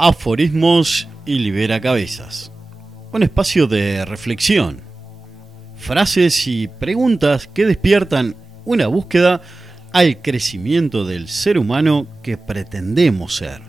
Aforismos y Libera Cabezas. Un espacio de reflexión. Frases y preguntas que despiertan una búsqueda al crecimiento del ser humano que pretendemos ser.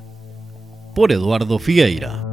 Por Eduardo Figueira.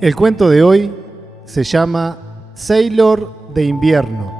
El cuento de hoy se llama Sailor de invierno.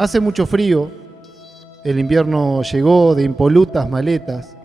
Hace mucho frío, el invierno llegó de impolutas maletas,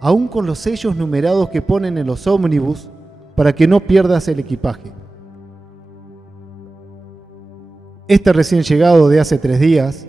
aún con los sellos numerados que ponen en los ómnibus para que no pierdas el equipaje. Este recién llegado de hace tres días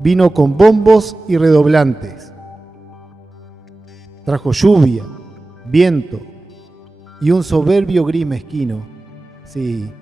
vino con bombos y redoblantes. Trajo lluvia, viento y un soberbio gris mezquino. Sí.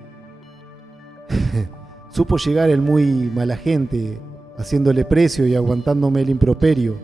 Supo llegar el muy mala gente, haciéndole precio y aguantándome el improperio.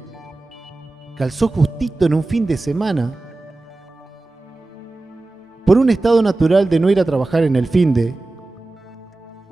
Calzó justito en un fin de semana. Por un estado natural de no ir a trabajar en el fin de,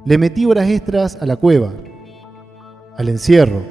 le metí horas extras a la cueva, al encierro.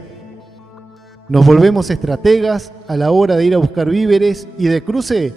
Nos volvemos estrategas a la hora de ir a buscar víveres y de cruce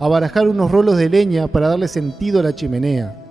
a barajar unos rolos de leña para darle sentido a la chimenea.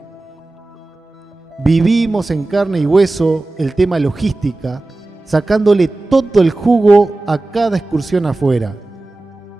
Vivimos en carne y hueso el tema logística, sacándole todo el jugo a cada excursión afuera.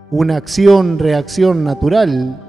Una acción-reacción natural.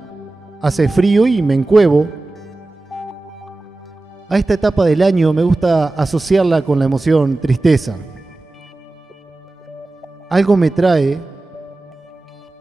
Hace frío y me encuevo. A esta etapa del año me gusta asociarla con la emoción tristeza. Algo me trae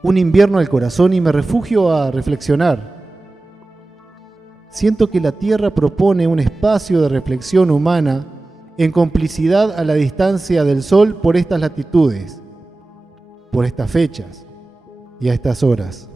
un invierno al corazón y me refugio a reflexionar siento que la Tierra propone un espacio de reflexión humana en complicidad a la distancia del Sol por estas latitudes, por estas fechas y a estas horas.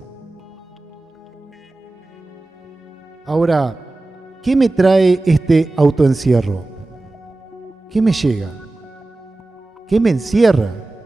Ahora, ¿qué me trae este autoencierro? ¿Qué me llega? ¿Qué me encierra?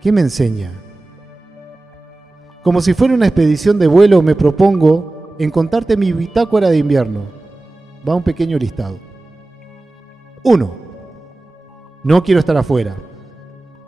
¿Qué me enseña? Como si fuera una expedición de vuelo, me propongo en contarte mi bitácora de invierno. Va un pequeño listado. 1. No quiero estar afuera.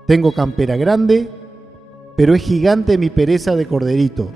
Tengo campera grande, pero es gigante mi pereza de corderito.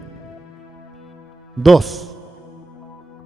2.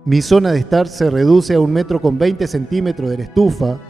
Mi zona de estar se reduce a un metro con 20 centímetros de la estufa,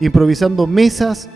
improvisando mesas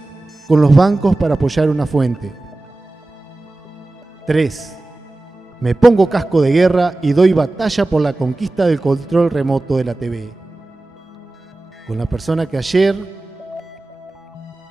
con los bancos para apoyar una fuente. 3. Me pongo casco de guerra y doy batalla por la conquista del control remoto de la TV. Con la persona que ayer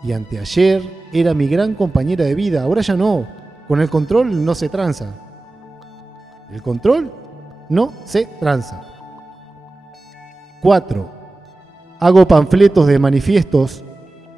y anteayer era mi gran compañera de vida, ahora ya no. Con el control no se tranza. El control no se tranza. 4. Hago panfletos de manifiestos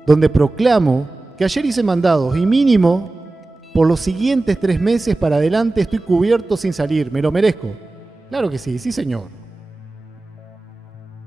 donde proclamo que ayer hice mandados y mínimo por los siguientes tres meses para adelante estoy cubierto sin salir. ¿Me lo merezco? Claro que sí, sí señor.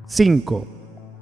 5.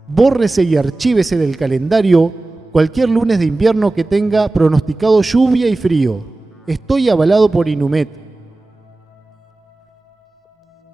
Bórrese y archívese del calendario cualquier lunes de invierno que tenga pronosticado lluvia y frío. Estoy avalado por Inumet.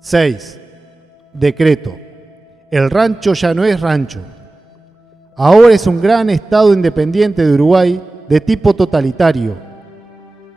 6. Decreto. El rancho ya no es rancho. Ahora es un gran Estado independiente de Uruguay de tipo totalitario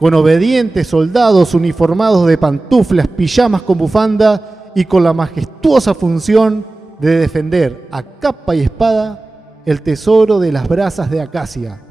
con obedientes soldados uniformados de pantuflas, pijamas con bufanda y con la majestuosa función de defender a capa y espada el tesoro de las brasas de acacia.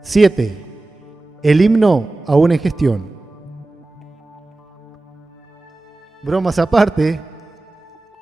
7. El himno aún en gestión. Bromas aparte,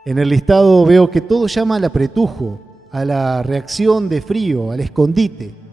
en el listado veo que todo llama al apretujo, a la reacción de frío, al escondite.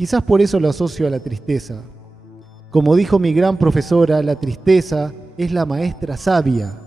Quizás por eso lo asocio a la tristeza. Como dijo mi gran profesora, la tristeza es la maestra sabia.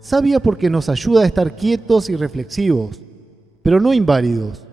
Sabia porque nos ayuda a estar quietos y reflexivos, pero no inválidos.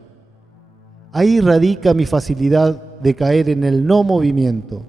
Ahí radica mi facilidad de caer en el no movimiento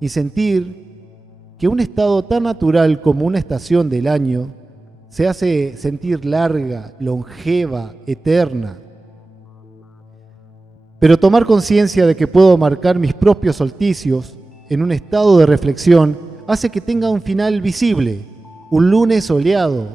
y sentir que un estado tan natural como una estación del año se hace sentir larga, longeva, eterna pero tomar conciencia de que puedo marcar mis propios solsticios en un estado de reflexión hace que tenga un final visible, un lunes soleado,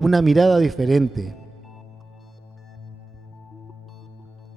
una mirada diferente.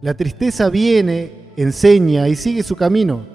La tristeza viene, enseña y sigue su camino.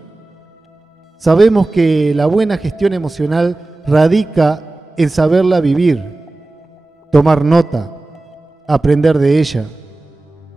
Sabemos que la buena gestión emocional radica en saberla vivir, tomar nota, aprender de ella,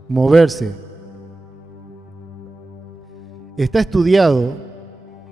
moverse. Está estudiado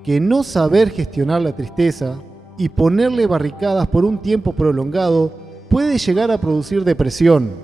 que no saber gestionar la tristeza y ponerle barricadas por un tiempo prolongado puede llegar a producir depresión.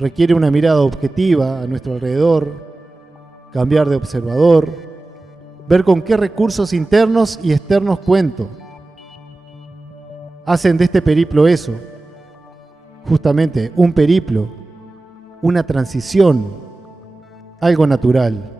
Requiere una mirada objetiva a nuestro alrededor, cambiar de observador, ver con qué recursos internos y externos cuento. Hacen de este periplo eso, justamente un periplo, una transición, algo natural.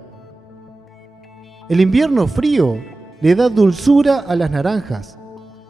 El invierno frío le da dulzura a las naranjas.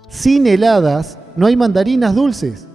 Sin heladas no hay mandarinas dulces.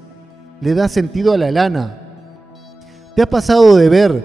Le da sentido a la lana. ¿Te ha pasado de ver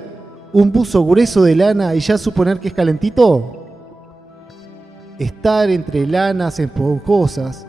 un buzo grueso de lana y ya suponer que es calentito? Estar entre lanas esponjosas,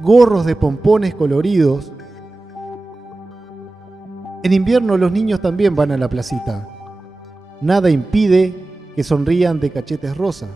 gorros de pompones coloridos. En invierno los niños también van a la placita. Nada impide que sonrían de cachetes rosa.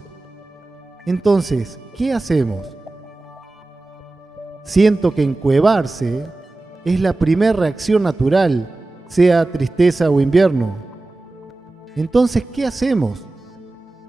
Entonces, ¿qué hacemos? Siento que encuevarse es la primera reacción natural, sea tristeza o invierno. Entonces, ¿qué hacemos?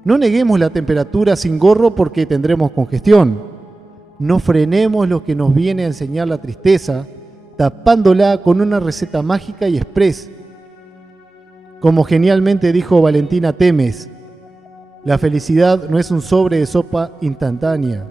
No neguemos la temperatura sin gorro porque tendremos congestión. No frenemos lo que nos viene a enseñar la tristeza, tapándola con una receta mágica y express. Como genialmente dijo Valentina Temes, la felicidad no es un sobre de sopa instantánea.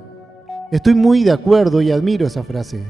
Estoy muy de acuerdo y admiro esa frase.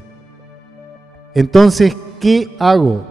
Entonces, ¿qué hago?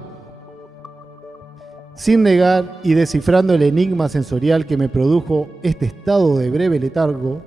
Sin negar y descifrando el enigma sensorial que me produjo este estado de breve letargo,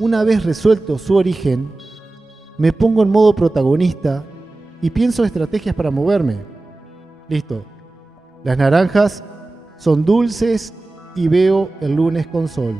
una vez resuelto su origen, me pongo en modo protagonista y pienso estrategias para moverme. Listo. Las naranjas son dulces y veo el lunes con sol.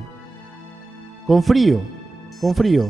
Con frío, con frío,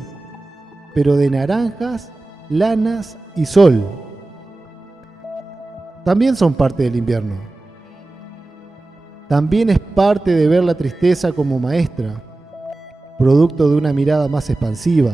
pero de naranjas, lanas y sol. También son parte del invierno. También es parte de ver la tristeza como maestra, producto de una mirada más expansiva,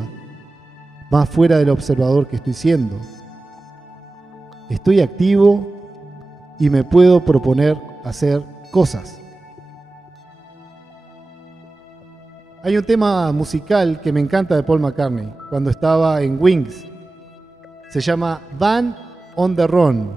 más fuera del observador que estoy siendo. Estoy activo y me puedo proponer hacer cosas. Hay un tema musical que me encanta de Paul McCartney, cuando estaba en Wings. Se llama Van on the Run.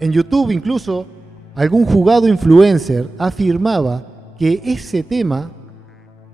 En YouTube incluso algún jugado influencer afirmaba que ese tema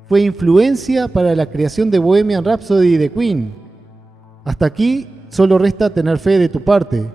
fue influencia para la creación de Bohemian Rhapsody de Queen. Hasta aquí solo resta tener fe de tu parte.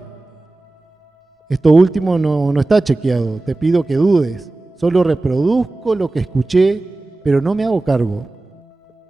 Esto último no, no está chequeado, te pido que dudes. Solo reproduzco lo que escuché pero no me hago cargo.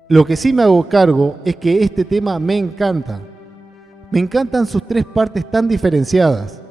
Lo que sí me hago cargo es que este tema me encanta. Me encantan sus tres partes tan diferenciadas.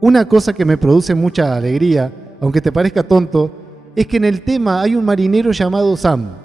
Una cosa que me produce mucha alegría, aunque te parezca tonto, es que en el tema hay un marinero llamado Sam,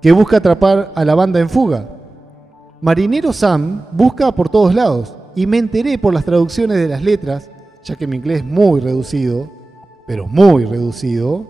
que busca atrapar a la banda en fuga. Marinero Sam busca por todos lados, y me enteré por las traducciones de las letras, ya que mi inglés es muy reducido, pero muy reducido,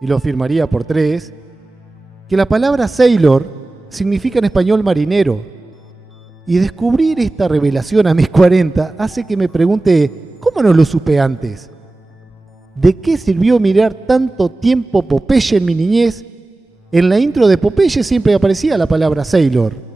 y lo firmaría por tres, que la palabra sailor significa en español marinero. Y descubrir esta revelación a mis 40 hace que me pregunte, ¿cómo no lo supe antes? ¿De qué sirvió mirar tanto tiempo Popeye en mi niñez? En la intro de Popeye siempre aparecía la palabra sailor.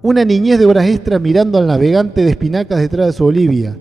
Una niñez de horas extras mirando al navegante de espinacas detrás de su Olivia,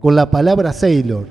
con la palabra sailor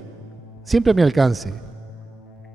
siempre me alcance.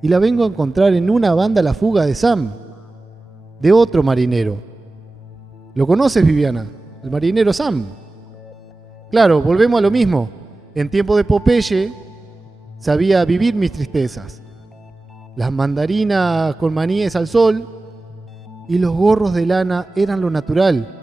Y la vengo a encontrar en una banda La Fuga de Sam, de otro marinero. ¿Lo conoces, Viviana? El marinero Sam. Claro, volvemos a lo mismo. En tiempo de Popeye sabía vivir mis tristezas. Las mandarinas con maníes al sol y los gorros de lana eran lo natural.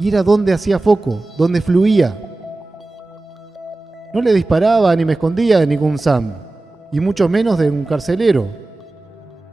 Y era donde hacía foco, donde fluía. No le disparaba ni me escondía de ningún Sam, y mucho menos de un carcelero.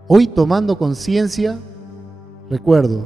Hoy tomando conciencia, recuerdo,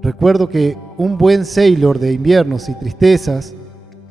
recuerdo que un buen sailor de inviernos y tristezas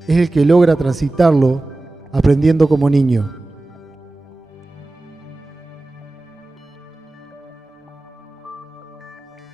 es el que logra transitarlo aprendiendo como niño.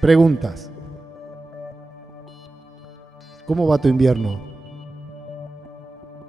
Preguntas. ¿Cómo va tu invierno?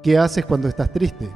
¿Qué haces cuando estás triste?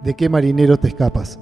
¿De qué marinero te escapas?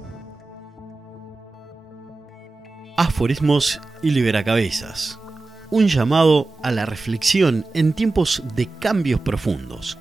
Aforismos y liberacabezas. Un llamado a la reflexión en tiempos de cambios profundos.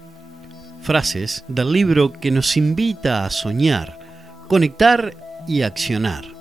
Frases del libro que nos invita a soñar, conectar y accionar.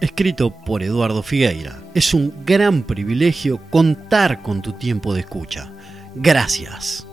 Escrito por Eduardo Figueira. Es un gran privilegio contar con tu tiempo de escucha. Gracias.